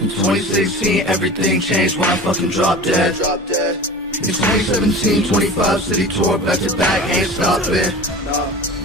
In 2016, everything changed when I fucking dropped dead. In 2017, 25 city tour, back to back, ain't stopping.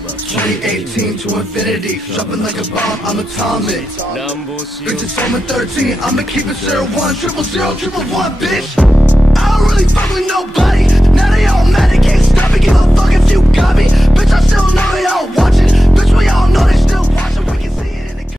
2018 to infinity, dropping like a bomb, I'm atomic. Bitches home in 13, I'ma keep it zero one, triple zero, triple one, bitch.